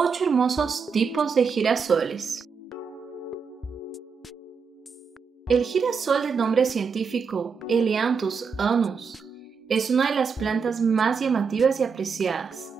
ocho hermosos tipos de girasoles. El girasol de nombre científico Eleanthus anus es una de las plantas más llamativas y apreciadas,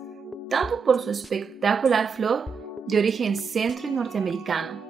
tanto por su espectacular flor de origen centro y norteamericano.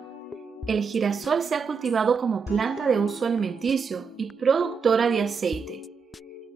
El girasol se ha cultivado como planta de uso alimenticio y productora de aceite.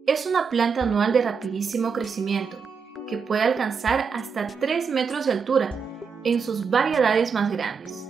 Es una planta anual de rapidísimo crecimiento, que puede alcanzar hasta 3 metros de altura en sus variedades más grandes.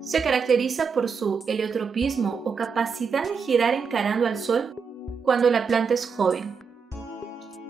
Se caracteriza por su heliotropismo o capacidad de girar encarando al sol cuando la planta es joven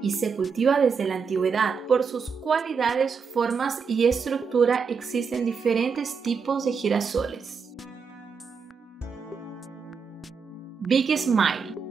y se cultiva desde la antigüedad. Por sus cualidades, formas y estructura existen diferentes tipos de girasoles. Big Smile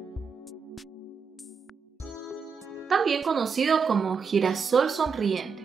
Conocido como girasol sonriente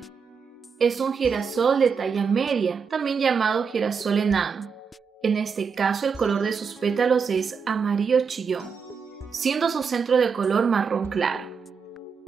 es un girasol de talla media, también llamado girasol enano. En este caso el color de sus pétalos es amarillo chillón, siendo su centro de color marrón claro.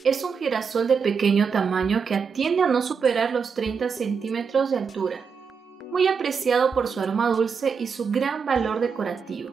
Es un girasol de pequeño tamaño que atiende a no superar los 30 centímetros de altura, muy apreciado por su aroma dulce y su gran valor decorativo.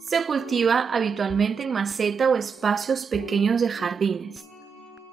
Se cultiva habitualmente en maceta o espacios pequeños de jardines.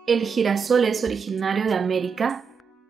El girasol es originario de América,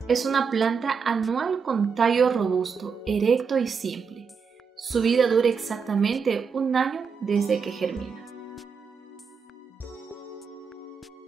es una planta anual con tallo robusto, erecto y simple. Su vida dura exactamente un año desde que germina.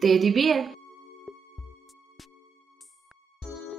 Teddy Bear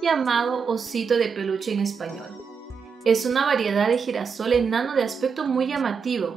llamado osito de peluche en español. Es una variedad de girasol enano de aspecto muy llamativo.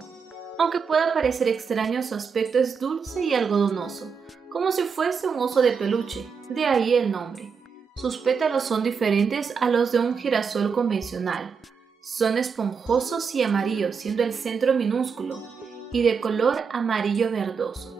Aunque pueda parecer extraño, su aspecto es dulce y algodonoso, como si fuese un oso de peluche, de ahí el nombre. Sus pétalos son diferentes a los de un girasol convencional. Son esponjosos y amarillos, siendo el centro minúsculo y de color amarillo verdoso.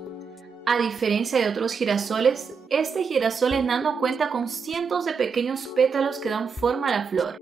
A diferencia de otros girasoles, este girasol enano cuenta con cientos de pequeños pétalos que dan forma a la flor.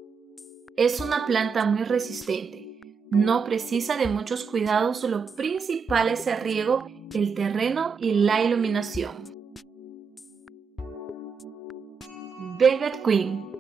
Es una planta muy resistente. No precisa de muchos cuidados, lo principal es el riego, el terreno y la iluminación. Velvet Queen.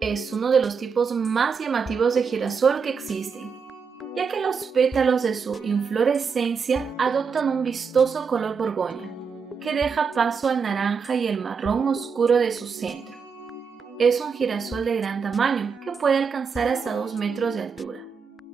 Es uno de los tipos más llamativos de girasol que existen, ya que los pétalos de su inflorescencia adoptan un vistoso color borgoña, que deja paso al naranja y el marrón oscuro de su centro. Es un girasol de gran tamaño, que puede alcanzar hasta 2 metros de altura,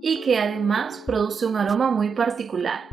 y que además produce un aroma muy particular,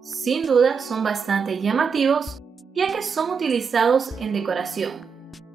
sin duda son bastante llamativos ya que son utilizados en decoración.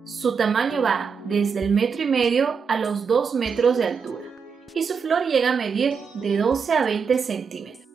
Su tamaño va desde el metro y medio a los 2 metros de altura y su flor llega a medir de 12 a 20 centímetros.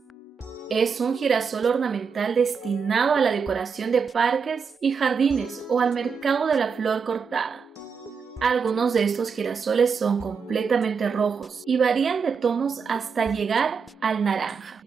Es un girasol ornamental destinado a la decoración de parques y jardines o al mercado de la flor cortada. Algunos de estos girasoles son completamente rojos y varían de tonos hasta llegar al naranja.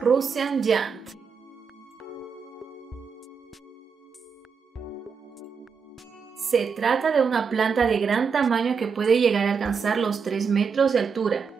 Russian Giant. Se trata de una planta de gran tamaño que puede llegar a alcanzar los 3 metros de altura.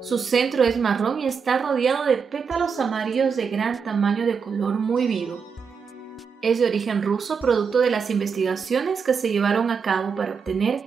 Su centro es marrón y está rodeado de pétalos amarillos de gran tamaño de color muy vivo. Es de origen ruso, producto de las investigaciones que se llevaron a cabo para obtener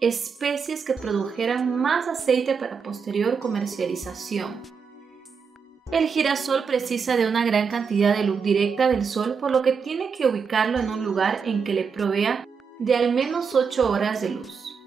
especies que produjeran más aceite para posterior comercialización. El girasol precisa de una gran cantidad de luz directa del sol, por lo que tiene que ubicarlo en un lugar en que le provea de al menos 8 horas de luz.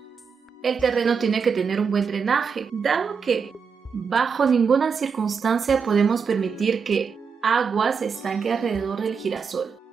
El terreno tiene que tener un buen drenaje, dado que bajo ninguna circunstancia podemos permitir que agua se estanque alrededor del girasol.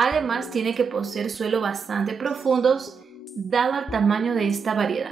Además, tiene que poseer suelo bastante profundos, dado el tamaño de esta variedad.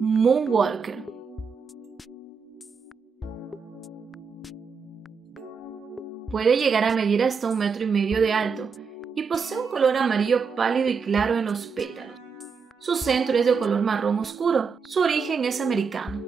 Moonwalker. Puede llegar a medir hasta un metro y medio de alto y posee un color amarillo pálido y claro en los pétalos. Su centro es de color marrón oscuro. Su origen es americano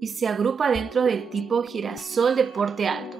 y se agrupa dentro del tipo girasol de porte alto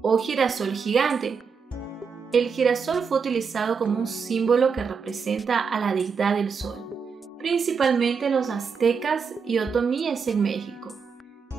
o girasol gigante. El girasol fue utilizado como un símbolo que representa a la deidad del sol principalmente los aztecas y otomíes en México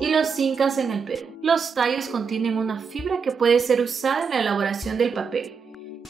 y los incas en el Perú. Los tallos contienen una fibra que puede ser usada en la elaboración del papel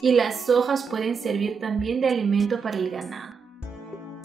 y las hojas pueden servir también de alimento para el ganado.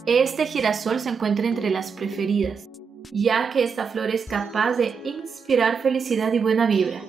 Este girasol se encuentra entre las preferidas, ya que esta flor es capaz de inspirar felicidad y buena vibra,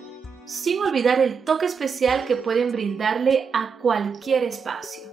sin olvidar el toque especial que pueden brindarle a cualquier espacio.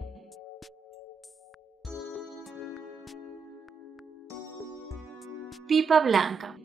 Pipa blanca.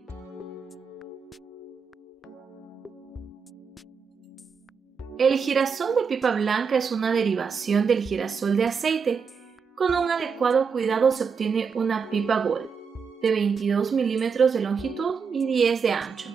El girasol de pipa blanca es una derivación del girasol de aceite. Con un adecuado cuidado se obtiene una pipa gold de 22 milímetros de longitud y 10 de ancho.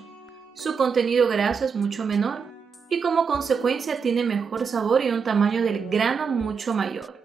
Su contenido graso es mucho menor y como consecuencia tiene mejor sabor y un tamaño del grano mucho mayor.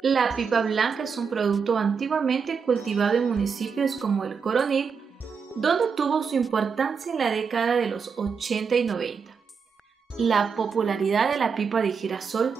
La pipa blanca es un producto antiguamente cultivado en municipios como el Coronil, donde tuvo su importancia en la década de los 80 y 90. La popularidad de la pipa de girasol,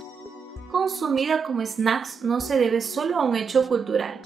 consumida como snacks, no se debe solo a un hecho cultural,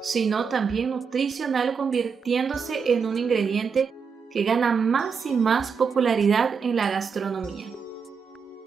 sino también nutricional, convirtiéndose en un ingrediente que gana más y más popularidad en la gastronomía.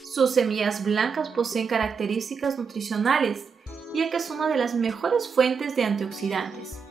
Sus semillas blancas poseen características nutricionales ya que es una de las mejores fuentes de antioxidantes,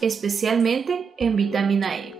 especialmente en vitamina E.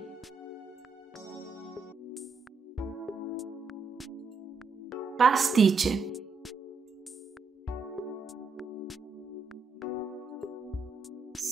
Pastiche.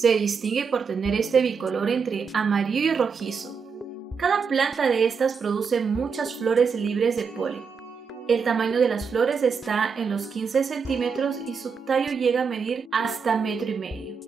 Se distingue por tener este bicolor entre amarillo y rojizo. Cada planta de estas produce muchas flores libres de polen el tamaño de las flores está en los 15 centímetros y su tallo llega a medir hasta metro y medio.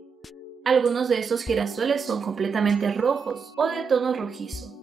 Algunos de estos girasoles son completamente rojos o de tono rojizo.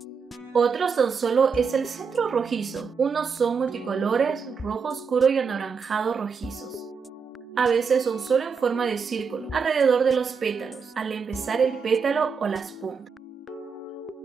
Otros tan solo es el centro rojizo. Unos son multicolores, rojo oscuro y anaranjado rojizos. A veces son solo en forma de círculo, alrededor de los pétalos, al empezar el pétalo o las puntas.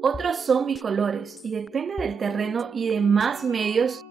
Otros son bicolores y depende del terreno y demás medios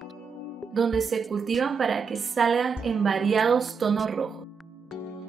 donde se cultivan para que salgan en variados tonos rojos.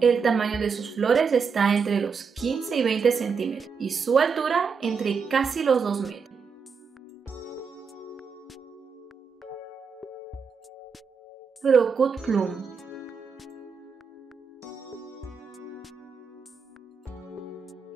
El tamaño de sus flores está entre los 15 y 20 centímetros y su altura entre casi los 2 metros. Procut Plum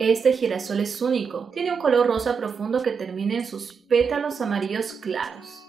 Este girasol es único, tiene un color rosa profundo que termina en sus pétalos amarillos claros.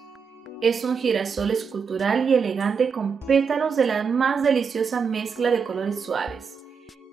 Es un girasol escultural y elegante con pétalos de la más deliciosa mezcla de colores suaves.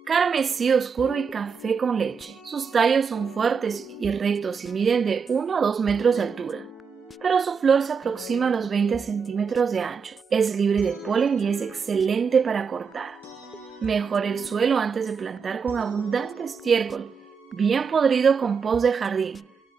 Carmesí oscuro y café con leche. Sus tallos son fuertes y rectos y miden de 1 a 2 metros de altura, pero su flor se aproxima a los 20 centímetros de ancho. Es libre de polen y es excelente para cortar. Mejor el suelo antes de plantar con abundante estiércol, bien podrido con post de jardín.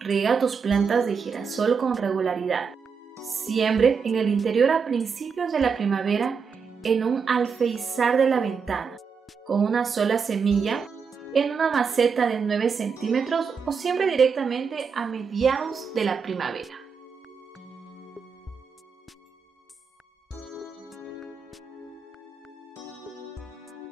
Riega tus plantas de girasol con regularidad. Siembre en el interior a principios de la primavera en un alfeizar de la ventana, con una sola semilla, en una maceta de 9 centímetros o siembre directamente a mediados de la primavera.